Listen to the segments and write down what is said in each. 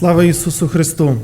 Слава Ісусу Христу!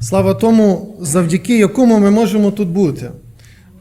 Слава тому, завдяки якому ми можемо тут бути,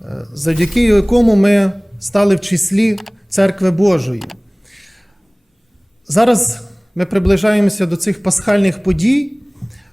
Е, завдяки якому ми стали в числі Церкви Божої. Зараз ми приближаємося до цих пасхальних подій,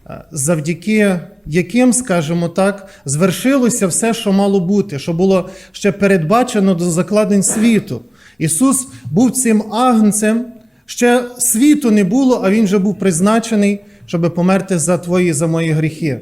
е, завдяки яким, скажімо так, звершилося все, що мало бути, що було ще передбачено до закладень світу. Ісус був цим агнцем, ще світу не було, а Він вже був призначений, щоб померти за твої, за мої гріхи.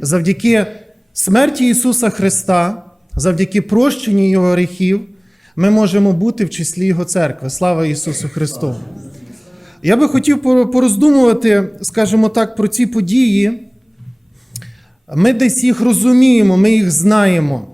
Завдяки смерті Ісуса Христа, завдяки прощенню Його гріхів, ми можемо бути в числі Його церкви. Слава Ісусу Христу! Я би хотів пороздумувати, скажімо так, про ці події. Ми десь їх розуміємо, ми їх знаємо.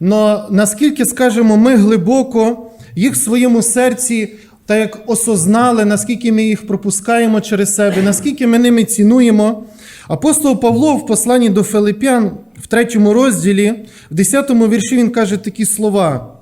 Но наскільки, скажімо, ми глибоко їх в своєму серці так як осознали, наскільки ми їх пропускаємо через себе, наскільки ми ними цінуємо. Апостол Павло в посланні до Филип'ян в третьому розділі, в 10 вірші він каже такі слова: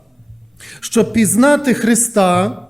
щоб пізнати Христа,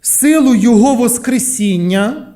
силу Його Воскресіння.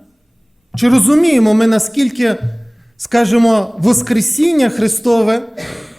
Чи розуміємо ми, наскільки, скажімо, Воскресіння Христове,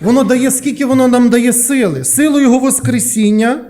воно дає, скільки воно нам дає сили? Силу Його Воскресіння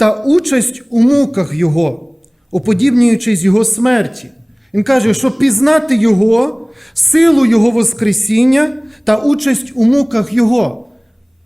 та участь у муках Його, уподібнюючись Його смерті. Він каже, щоб пізнати Його, силу Його Воскресіння та участь у муках Його.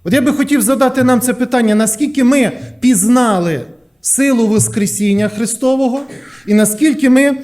От я би хотів задати нам це питання, наскільки ми пізнали силу Воскресіння Христового, і наскільки ми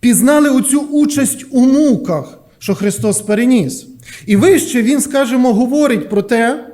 пізнали оцю участь у муках, що Христос переніс. І вище Він, скажімо, говорить про те,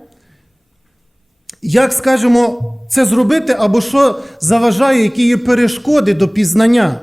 як, скажемо, це зробити, або що заважає, які є перешкоди до пізнання.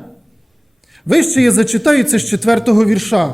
Вище я зачитаю це з четвертого вірша.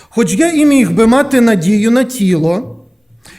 Хоч я і міг би мати надію на тіло,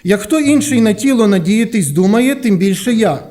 як хто інший на тіло надіятись думає, тим більше я.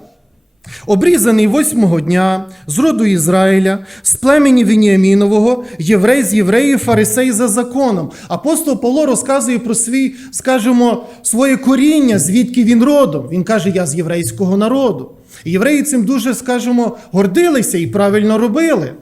Обрізаний восьмого дня з роду Ізраїля, з племені Веніамінового, єврей з євреїв, фарисей за законом. Апостол Павло розказує про свій, скажімо, своє коріння, звідки він родом. Він каже, я з єврейського народу. Євреї цим дуже, скажімо, гордилися і правильно робили.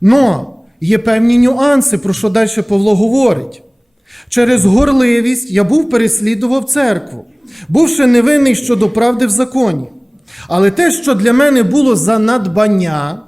Но є певні нюанси, про що далі Павло говорить. Через горливість я був переслідував церкву, бувши невинний щодо правди в законі. Але те, що для мене було за надбання,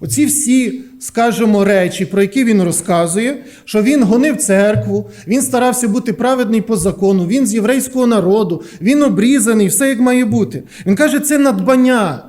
оці всі, скажімо, речі, про які він розказує, що він гонив церкву, він старався бути праведний по закону, він з єврейського народу, він обрізаний, все як має бути. Він каже, це надбання.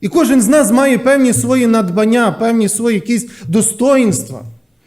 І кожен з нас має певні свої надбання, певні свої якісь достоїнства.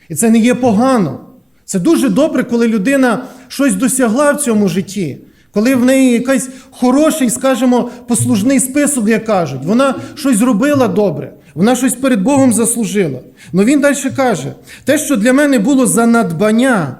І це не є погано. Це дуже добре, коли людина щось досягла в цьому житті, коли в неї якийсь хороший, скажімо, послужний список, як кажуть, вона щось зробила добре, вона щось перед Богом заслужила. Но він далі каже: те, що для мене було за надбання,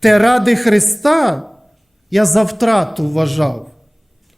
те ради Христа, я за втрату вважав.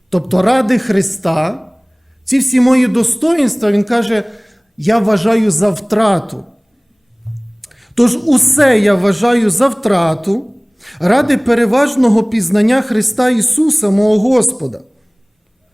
Тобто, ради Христа, ці всі мої достоїнства, він каже, я вважаю за втрату. Тож усе я вважаю за втрату ради переважного пізнання Христа Ісуса, мого Господа.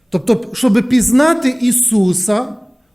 Тобто, щоб пізнати Ісуса,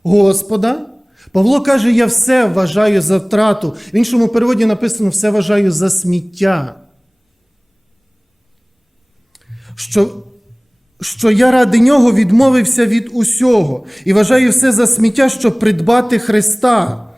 Господа, Павло каже, я все вважаю за втрату. В іншому переводі написано, все вважаю за сміття. Що, що я ради нього відмовився від усього і вважаю все за сміття, щоб придбати Христа.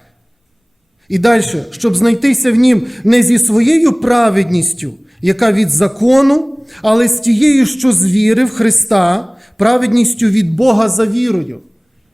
І далі, щоб знайтися в нім не зі своєю праведністю, яка від закону, але з тією, що з віри в Христа, праведністю від Бога за вірою.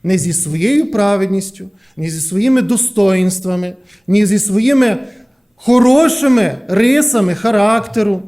Не зі своєю праведністю, не зі своїми достоїнствами, не зі своїми хорошими рисами характеру.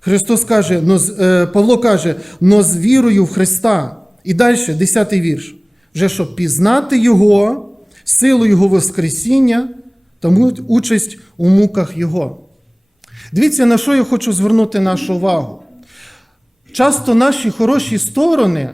Христос каже, е, Павло каже, но з вірою в Христа. І далі, 10 вірш. Вже щоб пізнати Його, силу Його Воскресіння та му- участь у муках Його. Дивіться, на що я хочу звернути нашу увагу. Часто наші хороші сторони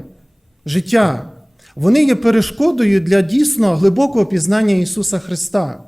життя, вони є перешкодою для дійсно глибокого пізнання Ісуса Христа.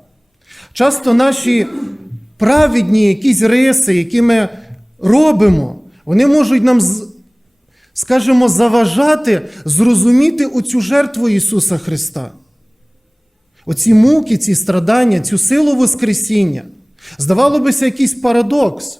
Часто наші праведні якісь риси, які ми робимо, вони можуть нам, скажімо, заважати зрозуміти оцю жертву Ісуса Христа. Оці муки, ці страдання, цю силу Воскресіння. Здавало бися, якийсь парадокс.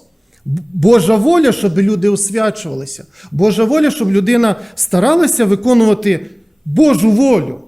Божа воля, щоб люди освячувалися. Божа воля, щоб людина старалася виконувати Божу волю,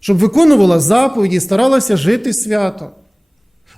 щоб виконувала заповіді, старалася жити свято.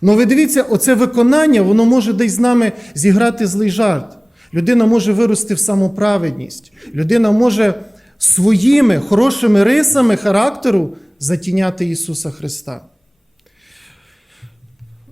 Ну ви дивіться, оце виконання, воно може десь з нами зіграти злий жарт. Людина може вирости в самоправедність. Людина може своїми хорошими рисами характеру затіняти Ісуса Христа.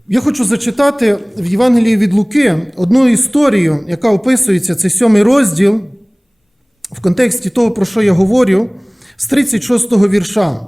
Я хочу зачитати в Євангелії від Луки одну історію, яка описується, це сьомий розділ, в контексті того, про що я говорю, з 36-го вірша.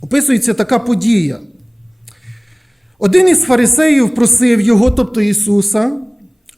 Описується така подія. Один із фарисеїв просив його, тобто Ісуса,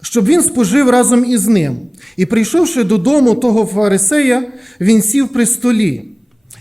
щоб він спожив разом із ним. І прийшовши додому того фарисея, він сів при столі.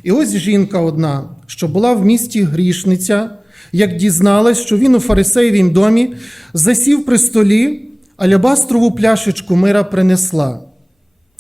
І ось жінка одна, що була в місті грішниця, як дізналась, що він у фарисеєвім домі, засів при столі, алябастрову пляшечку мира принесла.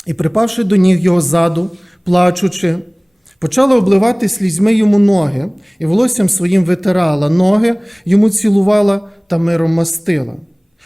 І, припавши до ніг його заду, плачучи, почала обливати слізьми йому ноги, і волоссям своїм витирала ноги, йому цілувала та миром мастила.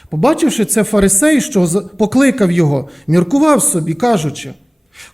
Побачивши це, фарисей, що покликав його, міркував собі, кажучи: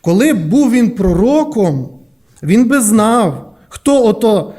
коли б був він пророком, він би знав, хто ото,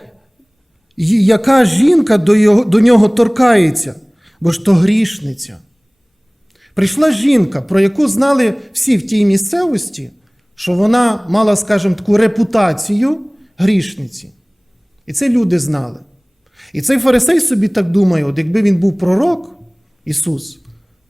яка жінка до, його, до нього торкається, бо ж то грішниця. Прийшла жінка, про яку знали всі в тій місцевості, що вона мала, скажімо, таку репутацію грішниці. І це люди знали. І цей фарисей собі так думає: от якби він був пророк, Ісус,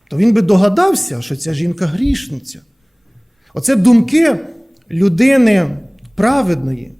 то він би догадався, що ця жінка грішниця. Оце думки людини праведної,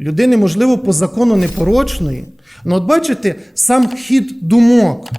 людини, можливо, по закону непорочної. Ну, от бачите, сам хід думок.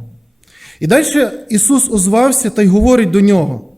І далі Ісус озвався та й говорить до нього: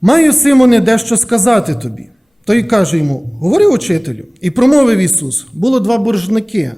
Маю, Симоне, дещо сказати тобі. Той каже йому: Говори учителю. І промовив Ісус: було два боржники.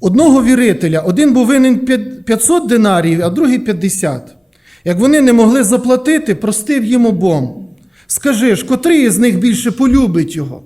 Одного вірителя, один був винен 500 динарів, а другий 50. Як вони не могли заплатити, простив їм обом. Скажи ж, котрий із них більше полюбить його?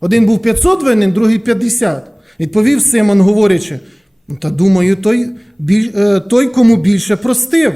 Один був 500 винен, другий 50. Відповів Симон, говорячи: «Ну, та думаю, той, біль- е, той, кому більше простив.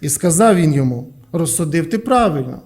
І сказав він йому: розсудив ти правильно.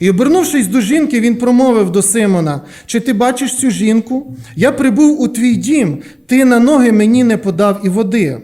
І, обернувшись до жінки, він промовив до Симона: Чи ти бачиш цю жінку? Я прибув у твій дім, ти на ноги мені не подав і води.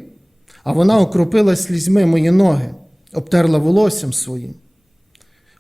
А вона окропила слізьми мої ноги, обтерла волоссям своїм.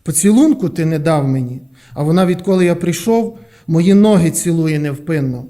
Поцілунку ти не дав мені, а вона, відколи я прийшов, мої ноги цілує невпинно.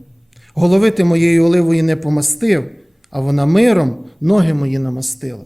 Голови ти моєї оливої не помастив, а вона миром ноги мої намастила.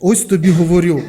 Ось тобі говорю.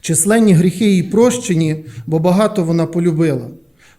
Численні гріхи їй прощені, бо багато вона полюбила.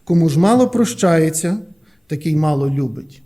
Кому ж мало прощається, такий мало любить.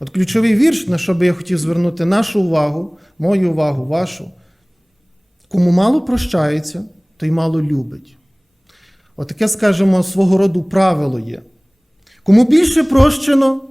От ключовий вірш, на що би я хотів звернути нашу увагу, мою увагу, вашу. Кому мало прощається, той мало любить. Отаке, скажімо, свого роду правило є. Кому більше прощено,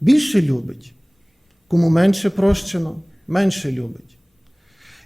більше любить. Кому менше прощено, менше любить.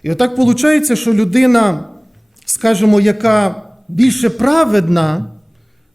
І отак виходить, що людина, скажімо, яка більше праведна,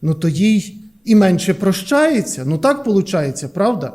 ну то їй і менше прощається. Ну так виходить, правда?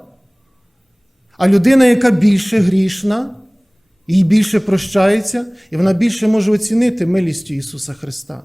А людина, яка більше грішна, їй більше прощається, і вона більше може оцінити милістю Ісуса Христа.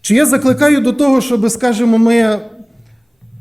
Чи я закликаю до того, щоб, скажімо, ми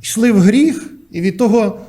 йшли в гріх і від того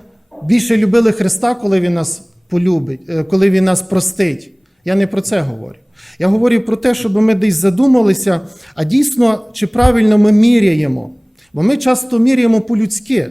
більше любили Христа, коли Він нас полюбить, е, коли Він нас простить? Я не про це говорю. Я говорю про те, щоб ми десь задумалися, а дійсно, чи правильно ми міряємо. Бо ми часто міряємо по-людськи.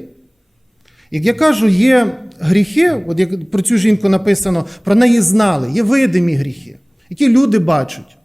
Як я кажу, є гріхи, от як про цю жінку написано, про неї знали, є видимі гріхи, які люди бачать.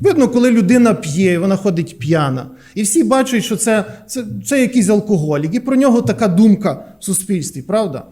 Видно, коли людина п'є, вона ходить п'яна. І всі бачать, що це, це, це якийсь алкоголік, і про нього така думка в суспільстві, правда?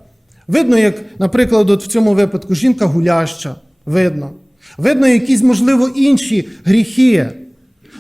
Видно, як, наприклад, от в цьому випадку жінка гуляща, видно. Видно, якісь, можливо, інші гріхи.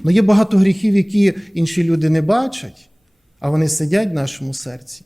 Ну є багато гріхів, які інші люди не бачать, а вони сидять в нашому серці.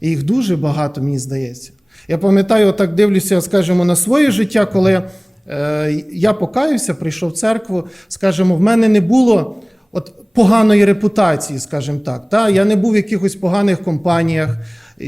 І їх дуже багато, мені здається. Я пам'ятаю, отак дивлюся, скажімо, на своє життя, коли е, я покаюся, прийшов в церкву, скажімо, в мене не було от, поганої репутації, скажімо так. Та? Я не був в якихось поганих компаніях,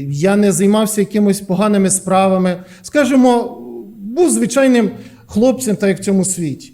я не займався якимось поганими справами. Скажімо, був звичайним хлопцем, так як в цьому світі.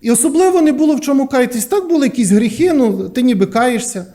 І особливо не було в чому каятись. Так були якісь гріхи, ну ти ніби каєшся.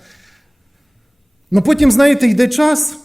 Ну потім, знаєте, йде час,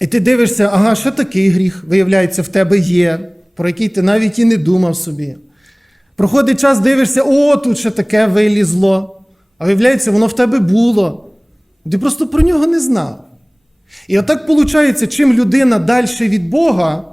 і ти дивишся, ага, що такий гріх, виявляється, в тебе є, про який ти навіть і не думав собі. Проходить час, дивишся, о, тут ще таке вилізло. А виявляється, воно в тебе було. Ти просто про нього не знав. І отак виходить, чим людина далі від Бога,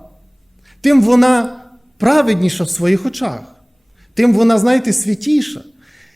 тим вона праведніша в своїх очах, тим вона, знаєте, святіша.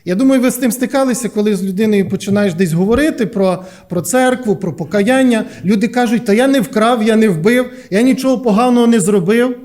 Я думаю, ви з тим стикалися, коли з людиною починаєш десь говорити про, про церкву, про покаяння. Люди кажуть, та я не вкрав, я не вбив, я нічого поганого не зробив.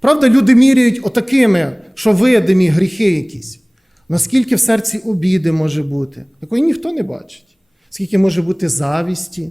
Правда, люди міряють отакими, що видимі гріхи якісь. Наскільки в серці обіди може бути, якої ніхто не бачить. Скільки може бути завісті,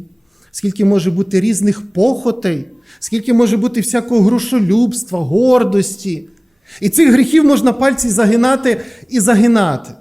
скільки може бути різних похотей, скільки може бути всякого грошолюбства, гордості. І цих гріхів можна пальці загинати і загинати.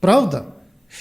Правда?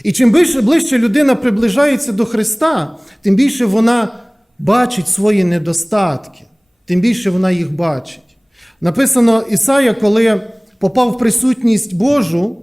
І чим більше, ближче людина приближається до Христа, тим більше вона бачить свої недостатки, тим більше вона їх бачить. Написано Ісая, коли попав в присутність Божу,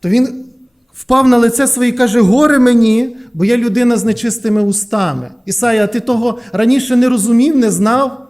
то він впав на лице своє і каже: Горе мені, бо я людина з нечистими устами. Ісая, ти того раніше не розумів, не знав.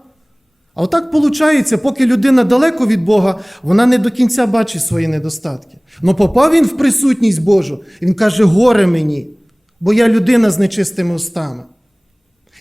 А отак виходить, поки людина далеко від Бога, вона не до кінця бачить свої недостатки. Но попав він в присутність Божу, і він каже: Горе мені, бо я людина з нечистими устами.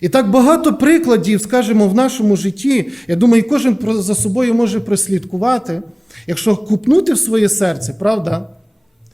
І так багато прикладів, скажімо, в нашому житті. Я думаю, кожен за собою може прослідкувати, якщо купнути в своє серце, правда?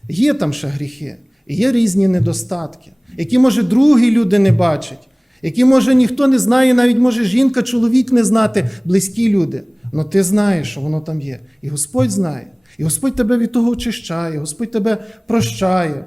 Є там ще гріхи, є різні недостатки, які, може, другі люди не бачать, які, може, ніхто не знає, навіть може жінка, чоловік не знати, близькі люди. Але ти знаєш, що воно там є. І Господь знає. І Господь тебе від того очищає, Господь тебе прощає.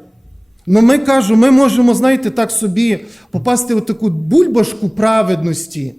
Ну ми кажу, ми можемо, знаєте, так собі попасти в таку бульбашку праведності,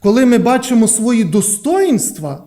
коли ми бачимо свої достоїнства,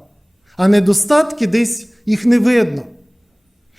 а недостатки десь їх не видно.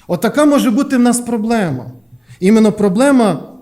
Отака може бути в нас проблема. Іменно проблема,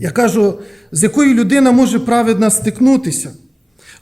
я кажу, з якою людина може праведно стикнутися.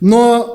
Но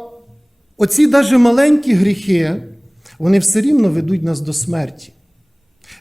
оці навіть маленькі гріхи, вони все рівно ведуть нас до смерті.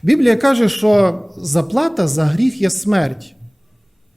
Біблія каже, що заплата за гріх є смерть.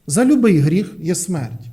За любий гріх є смерть.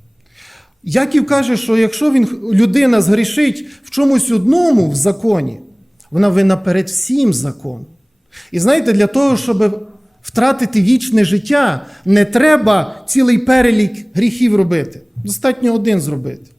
Яків каже, що якщо він, людина згрішить в чомусь одному в законі, вона винна перед всім законом. І знаєте, для того, щоб втратити вічне життя, не треба цілий перелік гріхів робити. Достатньо один зробити.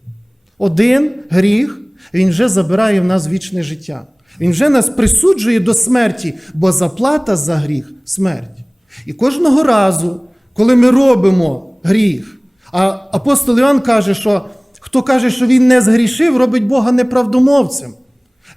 Один гріх, він вже забирає в нас вічне життя. Він вже нас присуджує до смерті, бо заплата за гріх смерть. І кожного разу, коли ми робимо гріх, а апостол Іоанн каже, що хто каже, що він не згрішив, робить Бога неправдомовцем.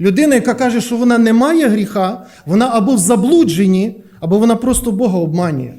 Людина, яка каже, що вона не має гріха, вона або в заблудженні, або вона просто Бога обманює.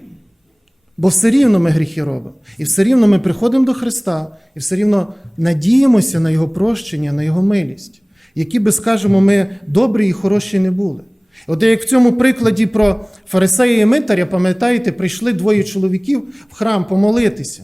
Бо все рівно ми гріхи робимо. І все рівно ми приходимо до Христа, і все рівно надіємося на Його прощення, на Його милість, які би, скажемо, ми добрі і хороші не були. От як в цьому прикладі про фарисея і митаря, пам'ятаєте, прийшли двоє чоловіків в храм помолитися.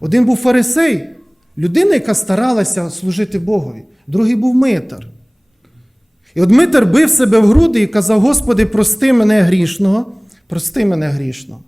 Один був фарисей, людина, яка старалася служити Богові, другий був митар. І от Митер бив себе в груди і казав: Господи, прости мене грішного, прости мене грішного.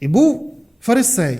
І був фарисей,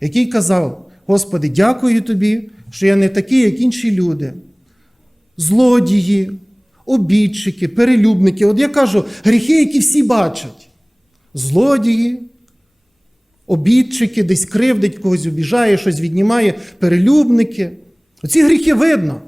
який казав: Господи, дякую тобі, що я не такий, як інші люди. Злодії, обідчики, перелюбники. От я кажу, гріхи, які всі бачать. Злодії, обідчики, десь кривдить, когось обіжає, щось віднімає, перелюбники. Оці гріхи видно.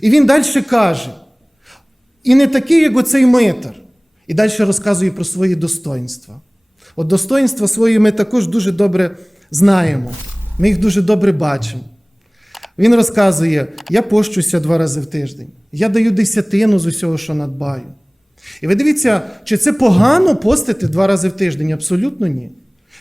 І він далі каже. І не такий, як оцей митар. І далі розказує про свої достоинства. От достоинства свої ми також дуже добре знаємо. Ми їх дуже добре бачимо. Він розказує: я пощуся два рази в тиждень, я даю десятину з усього, що надбаю. І ви дивіться, чи це погано постити два рази в тиждень? Абсолютно ні.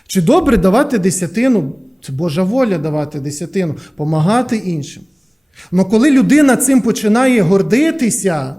Чи добре давати десятину? Це Божа воля давати десятину, помагати іншим. Але коли людина цим починає гордитися,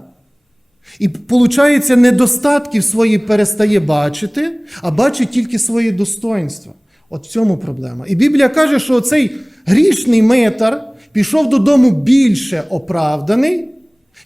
І, виходить, недостатків свої перестає бачити, а бачить тільки свої достоинства. От в цьому проблема. І Біблія каже, що цей грішний митар пішов додому більше оправданий,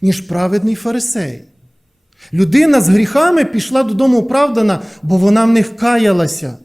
ніж праведний фарисей. Людина з гріхами пішла додому оправдана, бо вона в них каялася.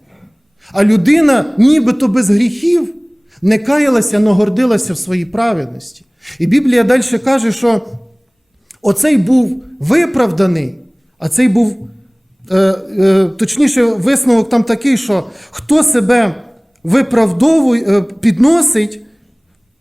А людина, нібито без гріхів, не каялася, но гордилася в своїй праведності. І Біблія далі каже, що оцей був виправданий, а цей був, е, е, точніше, висновок там такий, що хто себе виправдовує, е, підносить,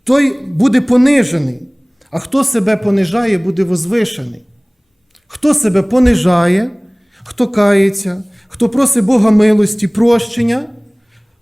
той буде понижений, а хто себе понижає, буде возвишений. Хто себе понижає, хто кається, хто просить Бога милості, прощення,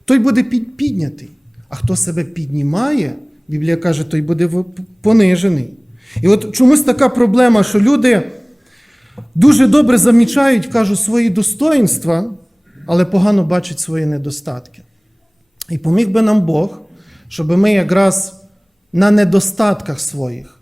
той буде піднятий. А хто себе піднімає, Біблія каже, той буде понижений. І от чомусь така проблема, що люди дуже добре замічають, кажуть, свої достоїнства, але погано бачать свої недостатки. І поміг би нам Бог, щоб ми якраз на недостатках своїх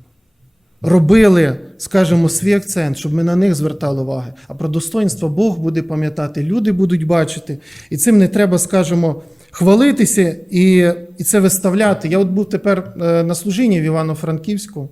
робили, скажімо, свій акцент, щоб ми на них звертали увагу. А про достоинство Бог буде пам'ятати, люди будуть бачити. І цим не треба, скажімо, хвалитися і, і це виставляти. Я от був тепер е, на служінні в Івано-Франківську.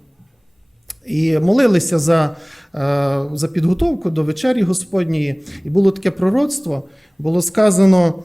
І молилися за, е, за підготовку до вечері Господньої. І було таке пророцтво. Було сказано: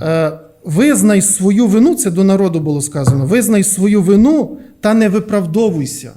е, визнай свою вину, це до народу було сказано, визнай свою вину та не виправдовуйся.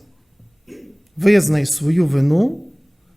Визнай свою вину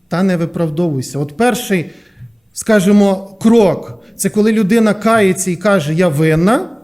та не виправдовуйся. От перший, скажімо, крок це коли людина кається і каже, я винна.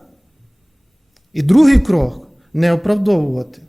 І другий крок не оправдовувати.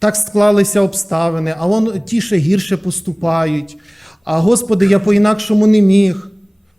Так склалися обставини, а вон ті ще гірше поступають. А Господи, я по-інакшому не міг.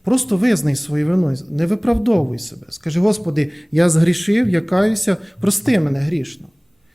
Просто визнай свою вину, не виправдовуй себе. Скажи, Господи, я згрішив, я каюся, прости мене грішно.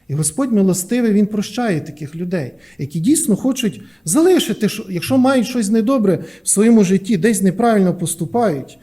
І Господь милостивий, Він прощає таких людей, які дійсно хочуть залишити, якщо мають щось недобре в своєму житті, десь неправильно поступають.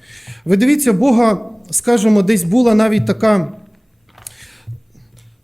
Ви дивіться, Бога, скажімо, десь була навіть така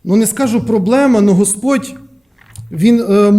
ну не скажу проблема, але Господь він е,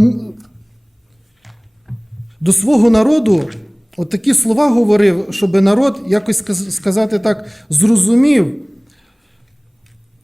до свого народу от такі слова говорив, щоб народ якось сказати так зрозумів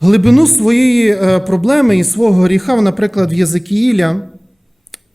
глибину своєї е, проблеми і свого гріха, наприклад, в Єзекіїля.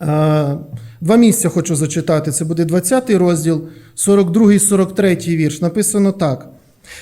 Е, Два місця хочу зачитати. Це буде 20 розділ, 42 43 вірш. Написано так.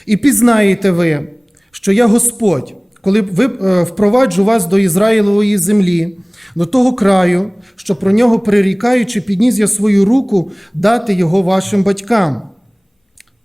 І пізнаєте ви, що я Господь, коли ви е, впроваджу вас до Ізраїлової землі, до того краю, що про нього прирікаючи, підніс я свою руку дати його вашим батькам.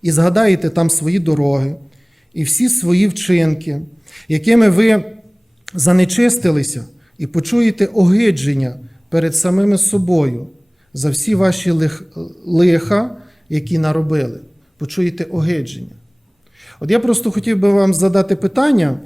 І згадаєте там свої дороги і всі свої вчинки, якими ви занечистилися, і почуєте огидження перед самими собою за всі ваші лих- лиха, які наробили. Почуєте огидження. От я просто хотів би вам задати питання,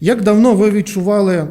як давно ви відчували,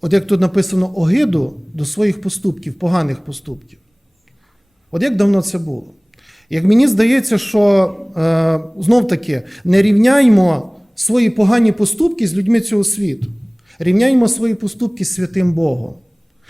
от як тут написано, огиду до своїх поступків, поганих поступків? От як давно це було? Як мені здається, що е, знов таки не рівняймо свої погані поступки з людьми цього світу. Рівняймо свої поступки з святим Богом.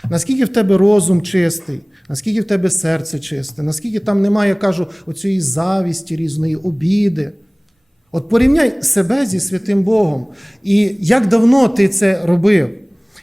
Наскільки в тебе розум чистий, наскільки в тебе серце чисте, наскільки там немає, я кажу, оцієї завісті, різної обіди. От порівняй себе зі святим Богом. І як давно ти це робив?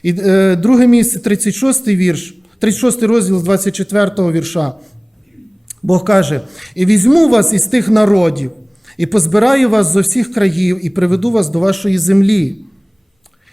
І е, друге місце, 36 вірш, 36 розділ 24 вірша. Бог каже: І візьму вас із тих народів, і позбираю вас зо всіх країв, і приведу вас до вашої землі,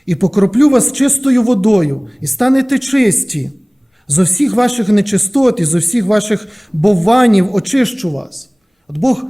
і покроплю вас чистою водою, і станете чисті. Зо всіх ваших нечистот і зо всіх ваших бованів очищу вас. От Бог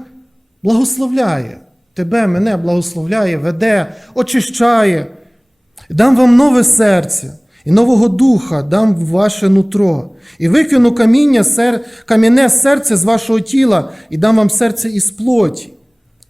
благословляє тебе, мене благословляє, веде, очищає. Дам вам нове серце, і нового духа дам в ваше нутро, і викину каміння, сер... кам'яне серце з вашого тіла, і дам вам серце із плоті.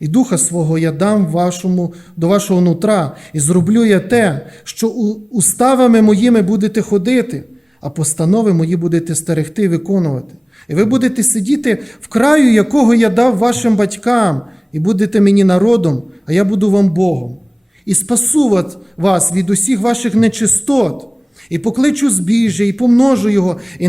І духа свого я дам вашому, до вашого нутра, і зроблю я те, що уставами моїми будете ходити, а постанови мої будете стерегти і виконувати. І ви будете сидіти в краю, якого я дав вашим батькам, і будете мені народом, а я буду вам Богом. І спасу вас- від усіх ваших нечистот, і покличу збіжжя, і помножу його, і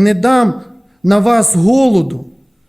не дам на вас голоду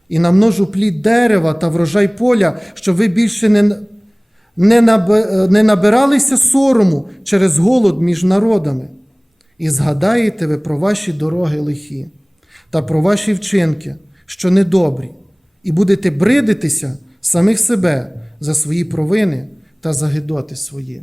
і намножу плід дерева та врожай поля, щоб ви більше не, не набиралися сорому через голод між народами. І згадаєте ви про ваші дороги лихі та про ваші вчинки, що недобрі, і будете бридитися самих себе за свої провини та за гидоти свої.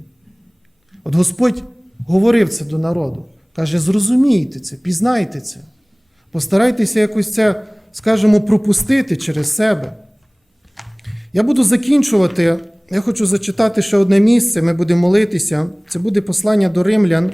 От Господь говорив це до народу. Каже: зрозумійте це, пізнайте це. Постарайтеся якось це, скажімо, пропустити через себе. Я буду закінчувати. Я хочу зачитати ще одне місце. Ми будемо молитися. Це буде послання до римлян.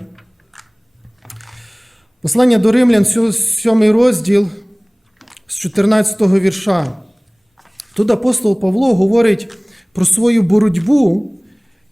Послання до римлян, сьо- сьомий розділ з 14 вірша. Тут апостол Павло говорить про свою боротьбу,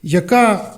яка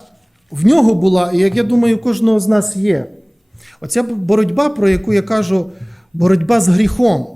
в нього була, і як я думаю, кожного з нас є. Оця боротьба, про яку я кажу, боротьба з гріхом.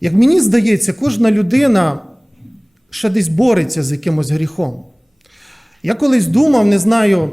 Як мені здається, кожна людина ще десь бореться з якимось гріхом. Я колись думав, не знаю,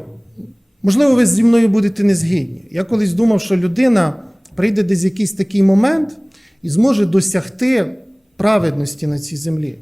можливо, ви зі мною будете не згідні. Я колись думав, що людина прийде десь якийсь такий момент і зможе досягти праведності на цій землі,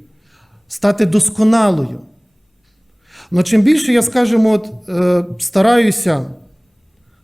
стати досконалою. Но чим більше я, скажімо, от, е, стараюся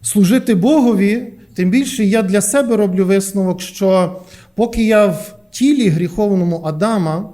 служити Богові, тим більше я для себе роблю висновок, що поки я в тілі гріховному Адама,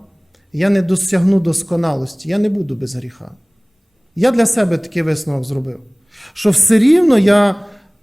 я не досягну досконалості, я не буду без гріха. Я для себе такий висновок зробив. Що все рівно я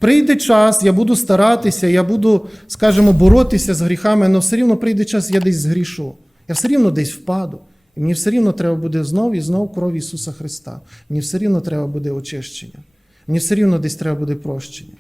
прийде час, я буду старатися, я буду, скажімо, боротися з гріхами, але все рівно прийде час, я десь згрішу. Я все рівно десь впаду. І мені все рівно треба буде знов і знов кров Ісуса Христа. Мені все рівно треба буде очищення. Мені все рівно десь треба буде прощення.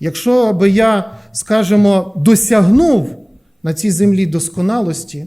Якщо би я, скажімо, досягнув на цій землі досконалості,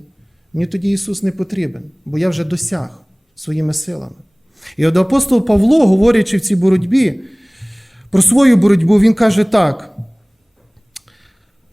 мені тоді Ісус не потрібен, бо я вже досяг своїми силами. І от апостол Павло, говорячи в цій боротьбі, про свою боротьбу, він каже так: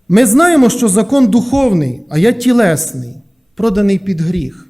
ми знаємо, що закон духовний, а я тілесний, проданий під гріх.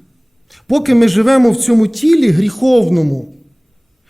Поки ми живемо в цьому тілі гріховному,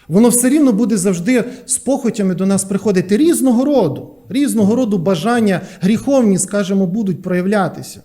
воно все рівно буде завжди з похотями до нас приходити різного роду, різного роду бажання гріховні, скажімо, будуть проявлятися.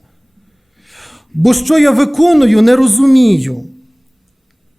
Бо що я виконую, не розумію.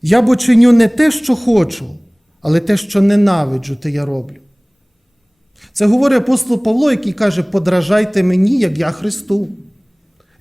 Я бо чиню не те, що хочу, але те, що ненавиджу, те я роблю. Це говорить апостол Павло, який каже: подражайте мені, як я Христу.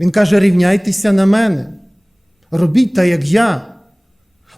Він каже, рівняйтеся на мене. Робіть так, як я.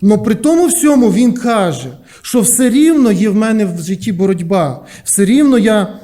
Но при тому всьому він каже, що все рівно є в мене в житті боротьба. Все рівно я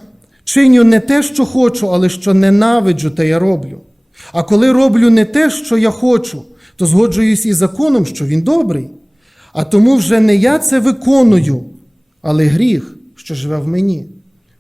чиню не те, що хочу, але що ненавиджу, те я роблю. А коли роблю не те, що я хочу, то згоджуюсь із законом, що він добрий. А тому вже не я це виконую, але гріх, що живе в мені.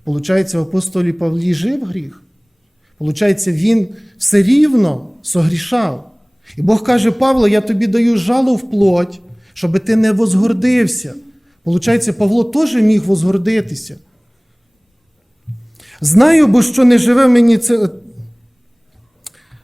Получається, в апостолі Павлі жив гріх. Получається, він все рівно согрішав. І Бог каже, Павло, я тобі даю жало в плоть, щоб ти не возгордився. Получається, Павло теж міг возгордитися. Знаю, бо що не живе мені це.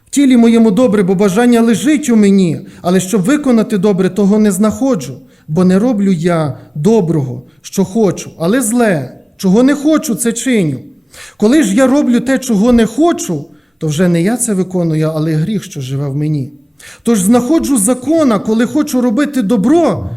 В тілі моєму добре, бо бажання лежить у мені, але щоб виконати добре, того не знаходжу, бо не роблю я доброго, що хочу, але зле, чого не хочу, це чиню. Коли ж я роблю те, чого не хочу, то вже не я це виконую, але гріх, що живе в мені. Тож знаходжу закона, коли хочу робити добро,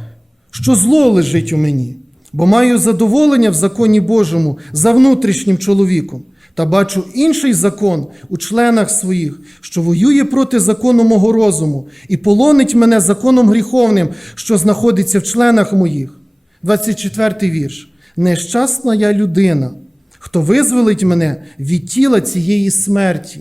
що зло лежить у мені, бо маю задоволення в законі Божому за внутрішнім чоловіком, та бачу інший закон у членах своїх, що воює проти закону мого розуму і полонить мене законом гріховним, що знаходиться в членах моїх. 24 вірш. Нещасна я людина, хто визволить мене від тіла цієї смерті.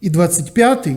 І 25-й,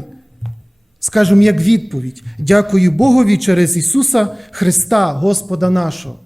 скажемо, як відповідь: дякую Богові через Ісуса Христа, Господа нашого.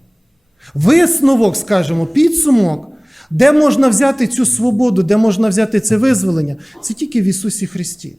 Висновок, скажімо, підсумок, де можна взяти цю свободу, де можна взяти це визволення, це тільки в Ісусі Христі.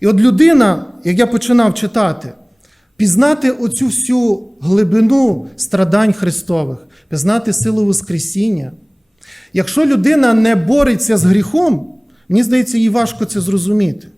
І от людина, як я починав читати, пізнати оцю всю глибину страдань Христових, пізнати силу Воскресіння. Якщо людина не бореться з гріхом, мені здається, їй важко це зрозуміти.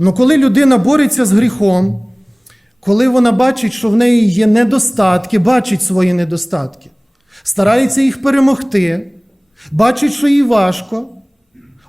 Але коли людина бореться з гріхом, коли вона бачить, що в неї є недостатки, бачить свої недостатки, старається їх перемогти, бачить, що їй важко,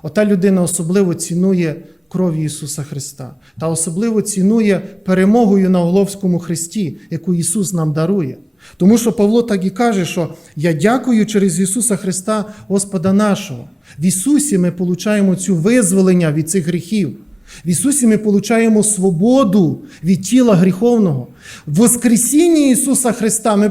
Ота людина особливо цінує крові Ісуса Христа та особливо цінує перемогою на Оголовському хресті, яку Ісус нам дарує. Тому що Павло так і каже, що я дякую через Ісуса Христа, Господа нашого. В Ісусі ми получаємо цю визволення від цих гріхів. В Ісусі ми получаємо свободу від тіла гріховного. В Воскресінні Ісуса Христа ми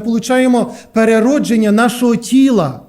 получаємо переродження нашого тіла.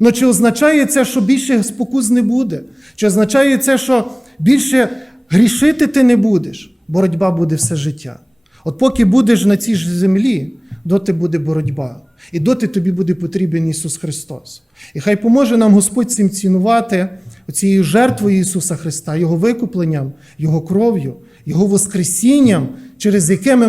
Ну чи означає це, що більше спокус не буде? Чи означає це, що більше грішити ти не будеш? Боротьба буде все життя. От поки будеш на цій ж землі, доти буде боротьба. І доти тобі буде потрібен Ісус Христос. І хай поможе нам Господь цим цінувати цією жертвою Ісуса Христа, Його викупленням, Його кров'ю, Його Воскресінням, через яке ми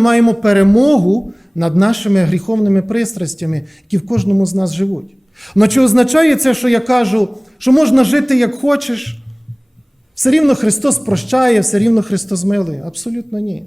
маємо перемогу над нашими гріховними пристрастями, які в кожному з нас живуть. Ну чи означає це, що я кажу, що можна жити як хочеш? Все рівно Христос прощає, все рівно Христос милує? Абсолютно ні.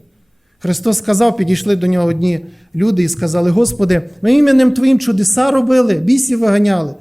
Христос сказав, підійшли до нього одні люди і сказали: Господи, ми іменем Твоїм чудеса робили, бісів виганяли.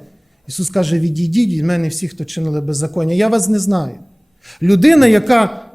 Ісус каже: відійдіть від мене всі, хто чинили беззаконня. Я вас не знаю. Людина, яка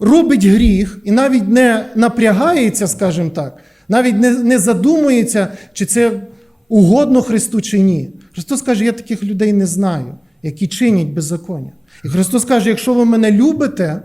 робить гріх і навіть не напрягається, скажімо так, навіть не, не задумується, чи це угодно Христу чи ні. Христос каже, я таких людей не знаю, які чинять беззаконня. І Христос каже: якщо ви мене любите,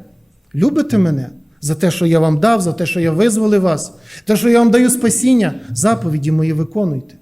любите мене за те, що я вам дав, за те, що я визволив вас, те, що я вам даю спасіння, заповіді мої виконуйте.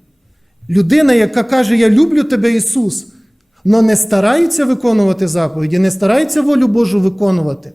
Людина, яка каже, я люблю тебе, Ісус, але не старається виконувати заповіді, не старається волю Божу виконувати,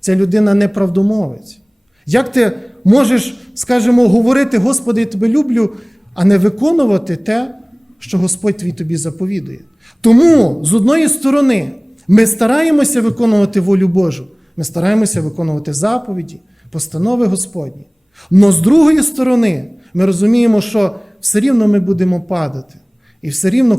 ця людина неправдомовець. Як ти можеш, скажімо, говорити, Господи, я тебе люблю, а не виконувати те, що Господь твій тобі заповідує? Тому, з одної сторони, ми стараємося виконувати волю Божу, ми стараємося виконувати заповіді, постанови Господні. Но з другої сторони, ми розуміємо, що все рівно ми будемо падати. І все рівно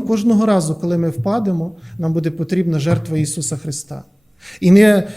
кожного разу, коли ми впадемо, нам буде потрібна жертва Ісуса Христа. І не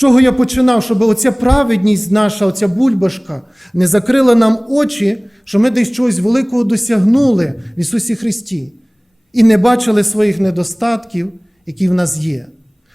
чого я починав, щоб оця праведність наша, оця бульбашка, не закрила нам очі, що ми десь чогось великого досягнули в Ісусі Христі і не бачили своїх недостатків, які в нас є.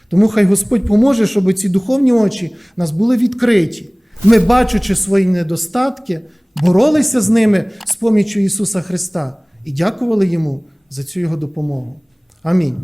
Тому хай Господь поможе, щоб ці духовні очі в нас були відкриті. Ми, бачачи свої недостатки, боролися з ними з поміччю Ісуса Христа і дякували Йому за цю Його допомогу. Амінь.